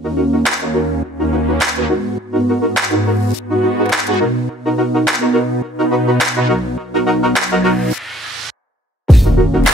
Thank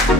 you.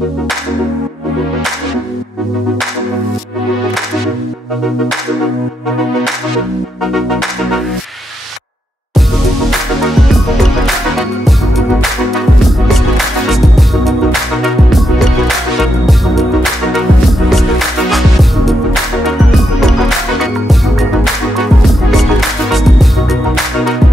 Thank